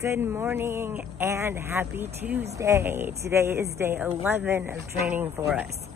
Good morning and happy Tuesday. Today is day 11 of training for us.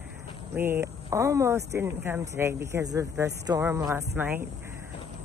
We almost didn't come today because of the storm last night.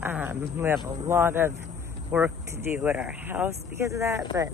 Um, we have a lot of work to do at our house because of that, but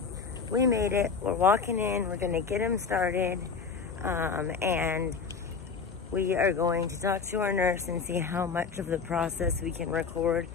we made it. We're walking in, we're gonna get him started, um, and we are going to talk to our nurse and see how much of the process we can record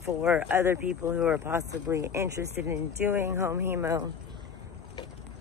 for other people who are possibly interested in doing home hemo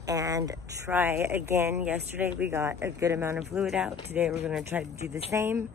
and try again. Yesterday we got a good amount of fluid out. Today we're gonna try to do the same.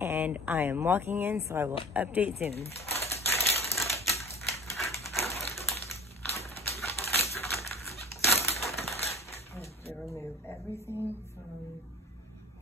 And I am walking in, so I will update soon. I have to remove everything from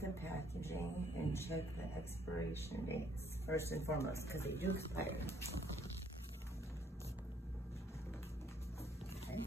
the packaging and check the expiration dates first and foremost because they do expire. Okay.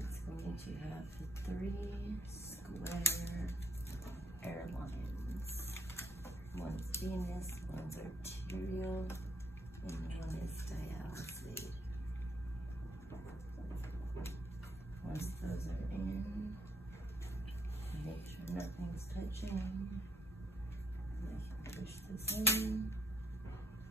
It's going to have three square airlines. One's venous, one's arterial, and one is dialysate. Once those are in, make sure nothing's touching. I can push this in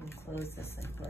and close this. Oops.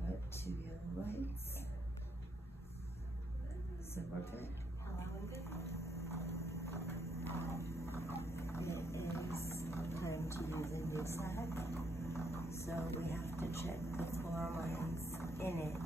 Got two yellow lights. So. It is time to use a new sack. So we have to check the floor lines in it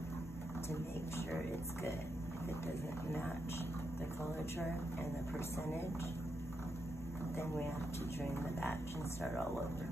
to make sure it's good. If it doesn't match the color chart and the percentage, then we have to drain the batch and start all over.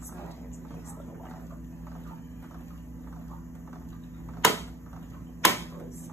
Sometimes it takes a little while. Close.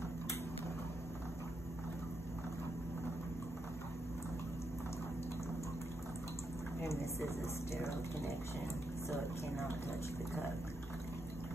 And this is a sterile connection, so it cannot touch the cup.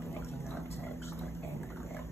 And it cannot touch the end of it.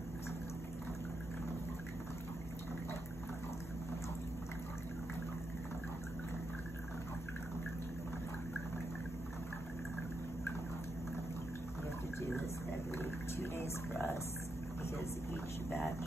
We have to do this every two days for us because each batch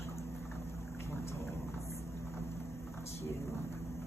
contains two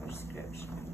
prescriptions.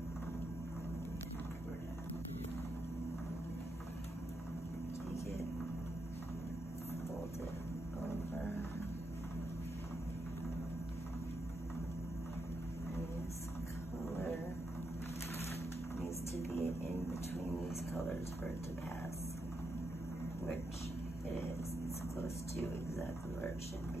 To exactly where it should be.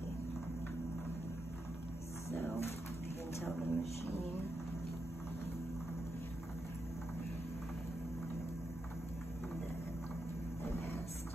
So I can tell the machine that I passed.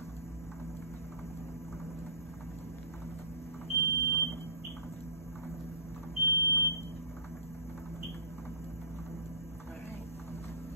Alright,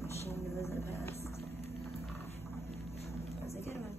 machine knows I passed. That was a good one.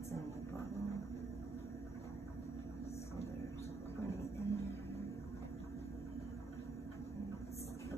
It's in the bottle. So.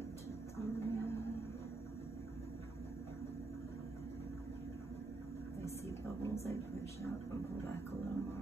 I see bubbles, I push out and pull back a little more.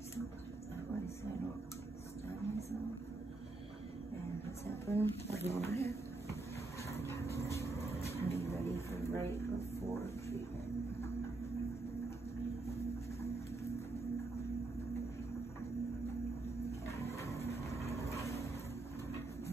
So that way so I don't stab myself. Go over here. And be ready for right before treatment.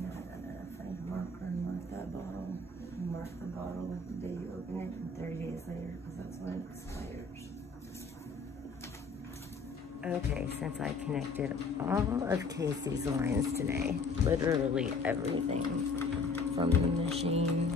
Now I gotta find a marker and mark that bottle. And mark the bottle with the day you open it and 30 days later because that's when it expires. Okay, since I connected all of Casey's lines today, literally everything from the machine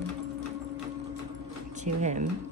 to him,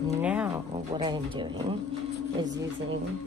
now what I'm doing is using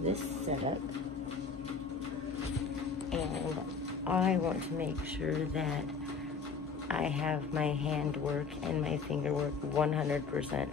this setup and I want to make sure that I have my hand work and my finger work 100%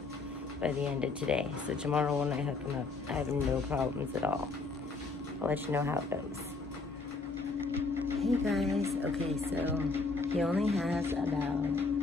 by the end of today. So tomorrow when I hook him up, I have no problems at all. I'll let you know how it goes. Hey guys, okay, so he only has about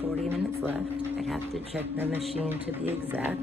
40 minutes left. I have to check the machine to be exact.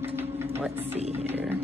Let's see here.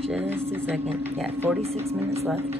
Just a second. Yeah, 46 minutes left.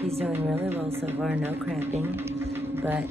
He's doing really well so far, no cramping. But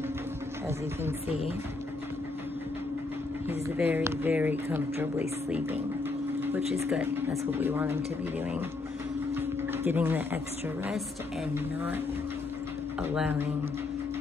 as you can see, he's very, very comfortably sleeping, which is good. That's what we want him to be doing. Getting the extra rest and not allowing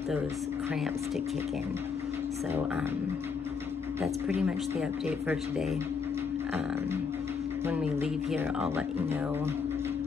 those cramps to kick in. So um, that's pretty much the update for today. Um, when we leave here, I'll let you know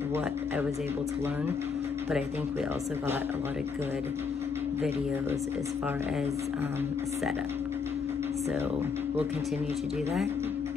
what I was able to learn. But I think we also got a lot of good videos as far as um, setup. So we'll continue to do that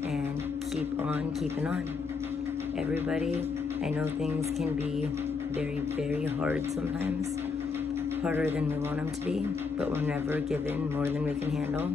and keep on keeping on. Everybody, I know things can be very, very hard sometimes, harder than we want them to be, but we're never given more than we can handle.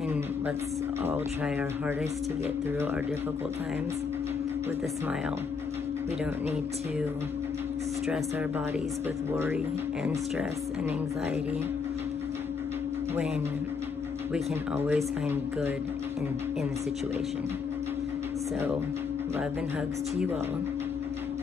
And let's all try our hardest to get through our difficult times with a smile. We don't need to stress our bodies with worry and stress and anxiety when we can always find good in, in the situation. So, love and hugs to you all.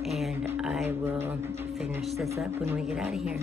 And I will finish this up when we get out of here.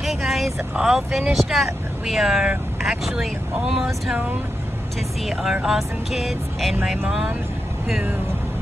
Hey guys, all finished up. We are actually almost home to see our awesome kids and my mom, who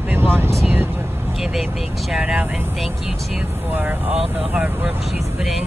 we want to give a big shout out and thank you to for all the hard work she's put in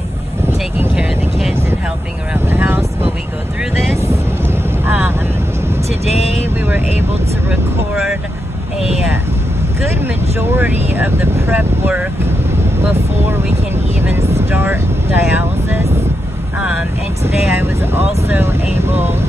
taking care of the kids and helping around the house while we go through this. Um, today we were able to record a good majority of the prep work before we can even start dialysis. Um, and today I was also able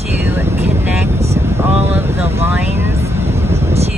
to connect all of the lines to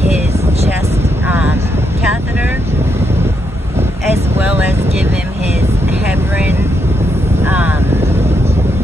his chest um, catheter as well as give him his heparin um,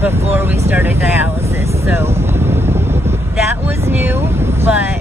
before we started dialysis. So that was new, but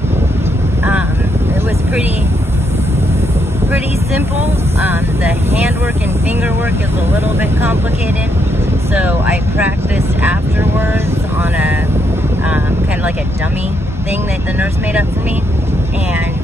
um, it was pretty pretty simple. Um, the handwork and finger work is a little bit complicated. Practiced afterwards on a um, kind of like a dummy thing that the nurse made up for me. And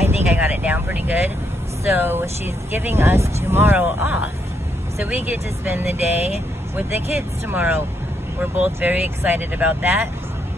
I think I got it down pretty good. So she's giving us tomorrow off. So we get to spend the day with the kids tomorrow. We're both very excited about that.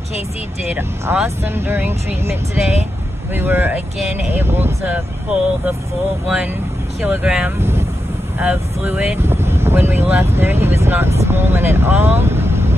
Casey did awesome during treatment today. We were again able to pull the full one kilogram of fluid. When we left there, he was not swollen at all.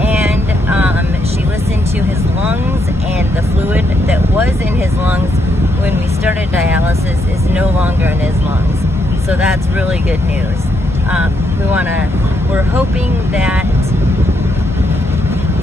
And um, she listened to his lungs and the fluid that was in his lungs when we started dialysis is no longer in his lungs. So that's really good news. Um, we want to, we're hoping that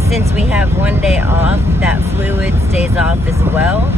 since we have one day off, that fluid stays off as well.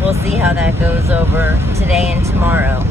We'll see how that goes over today and tomorrow.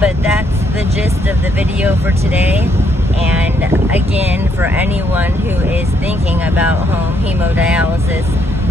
But that's the gist of the video for today. And again, for anyone who is thinking about home hemodialysis,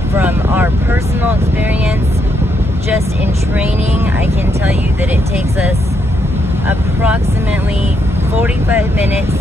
from our personal experience, just in training, I can tell you that it takes us approximately 45 minutes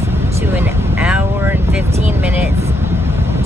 to an hour and 15 minutes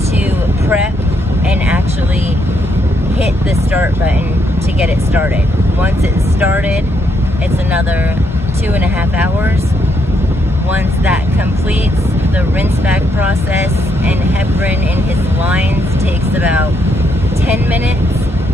to prep and actually hit the start button to get it started. Once it's started, it's another two and a half hours. Once that completes, the rinse back process and heparin in his lines takes about 10 minutes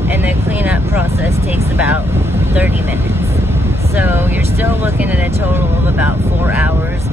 and the cleanup process takes about 30 minutes. So you're still looking at a total of about four hours,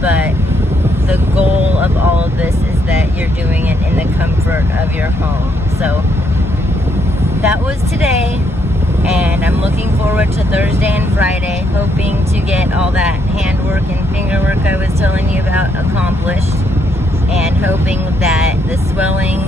but the goal of all of this is that you're doing it in the comfort of your home. So that was today, and I'm looking forward to Thursday and Friday, hoping to get all that handwork and finger work I was telling you about accomplished, and hoping that the swelling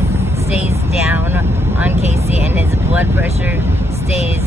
stays down on Casey and his blood pressure stays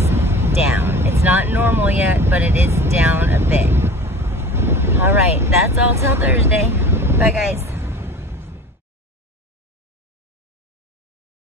down. It's not normal yet, but it is down a bit. All right, that's all till Thursday. Bye, guys.